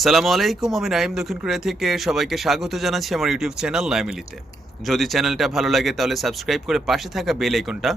সালামু আলাইকুম, আমি নাইম দক্ষিণ কোরিয়া থেকে সবাইকে স্বাগত জানাচ্ছি আমার ইউটিউব চ্যানেল নাইমিলিতে। যদি চ্যানেলটা ভালো লাগে তাহলে সাবস্ক্রাইব করে পাশে থাকা বেল আইকনটা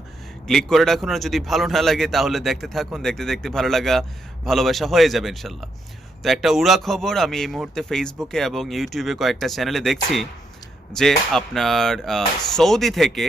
ক্লিক করে রাখুন, আর যদি ভালো না লাগে তাহলে দেখতে থাকুন, দেখতে দেখতে ভালো লাগা, ভালোবাসা হয়ে যাবে ইনশাল্লাহ। তো একটা উড়া খবর, আমি এই মুহূর্তে ফেসবুকে এবং ইউটিউবে কয়েকটা চ্যানেলে দেখছি যে আপনার সৌদি থেকে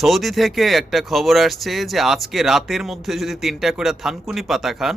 সৌদি থেকে একটা খবর আসছে যে আজকে রাতের মধ্যে যদি তিনটা করে থানকুনি পাতা খান,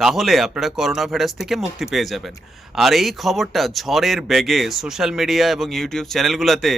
তাহলে আপনারা করোনা ভাইরাস থেকে মুক্তি পেয়ে যাবেন। আর এই খবরটা ঝড়ের বেগে সোশ্যাল মিডিয়া এবং ইউটিউব চ্যানেলগুলোতে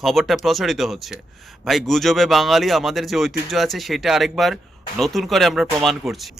খবরটা প্রচারিত হচ্ছে। ভাই, গুজবে বাঙালি আমাদের যে ঐতিহ্য আছে, সেটা আরেকবার নতুন করে আমরা প্রমাণ করছি।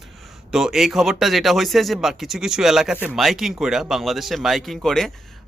তো এই খবরটা যেটা হয়েছে যে কিছু কিছু এলাকাতে মাইকিং করে বাংলাদেশে মাইকিং করে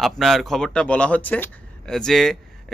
আপনার খবরটা বলা হচ্ছে যে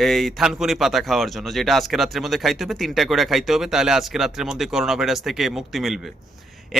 এই থানকুনি পাতা খাওয়ার জন্য, যেটা আজকে রাত্রের মধ্যে খাইতে হবে, তিনটা করে খাইতে হবে, তাহলে আজকে রাত্রের মধ্যে করোনা ভাইরাস থেকে মুক্তি মিলবে।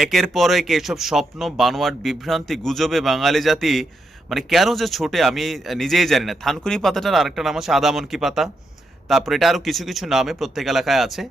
একের পর এক এসব স্বপ্ন, বানোয়াট, বিভ্রান্তি, গুজবে বাঙালি জাতি মানে কেন যে ছোটে আমি নিজেই জানি না। থানকুনি পাতাটার আরেকটা নাম আছে আদামনকি পাতা, তারপর এটা আরও কিছু কিছু নামে প্রত্যেক এলাকায় আছে।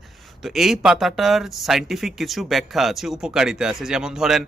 তো এই পাতাটার সাইন্টিফিক কিছু ব্যাখ্যা আছে, উপকারিতা আছে। যেমন ধরেন,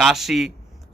কাশি,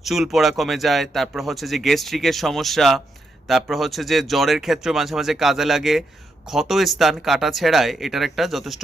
চুল পড়া কমে যায়, তারপর হচ্ছে যে গ্যাস্ট্রিকের সমস্যা তারপর হচ্ছে যে জ্বরের ক্ষেত্রে মাঝে মাঝে কাজে লাগে ক্ষত স্থান কাটা ছেড়ায় এটার একটা যথেষ্ট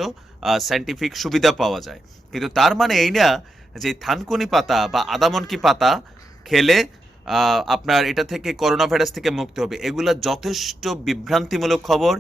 সাইন্টিফিক সুবিধা পাওয়া যায়। কিন্তু তার মানে এই না যে থানকুনি পাতা বা আদামনকি পাতা খেলে আপনার এটা থেকে করোনা ভাইরাস থেকে মুক্তি হবে। এগুলো যথেষ্ট বিভ্রান্তিমূলক খবর,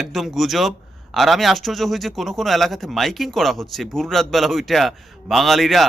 একদম গুজব। আর আমি আশ্চর্য হই যে কোনো কোনো এলাকাতে মাইকিং করা হচ্ছে। ভোর রাতবেলা ওইটা বাঙালিরা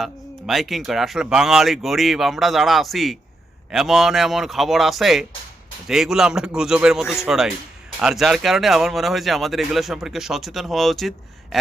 মাইকিং করে। আসলে বাঙালি গরিব, আমরা যারা আছি, এমন এমন খবর আছে যে এগুলো আমরা গুজবের মতো ছড়াই। আর যার কারণে আমার মনে হয় যে আমাদের এগুলো সম্পর্কে সচেতন হওয়া উচিত।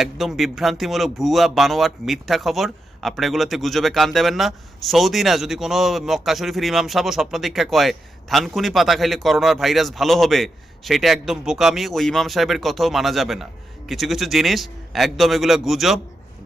একদম বিভ্রান্তিমূলক ভুয়া, বানোয়াট, মিথ্যা খবর। আপনি এগুলোতে গুজবে কান দেবেন না। সৌদি না যদি কোনো মক্কা শরীফের ইমাম সাহেব স্বপ্ন দীক্ষা কয়, থানকুনি পাতা খাইলে করোনার ভাইরাস ভালো হবে, সেটা একদম বোকামি, ওই ইমাম সাহেবের কথাও মানা যাবে না। কিছু কিছু জিনিস, একদম এগুলো গুজব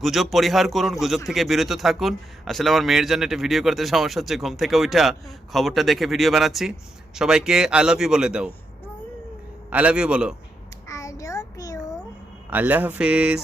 গুজব পরিহার করুন গুজব থেকে বিরত থাকুন। আসলে আমার মেয়ের জন্য একটা ভিডিও করতে সমস্যা হচ্ছে ঘুম থেকে ওইটা খবরটা দেখে ভিডিও বানাচ্ছি। সবাইকে আই লাভ ইউ বলে দাও। আই লাভ ইউ বলো। আল্লাহ হাফিজ।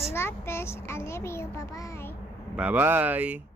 I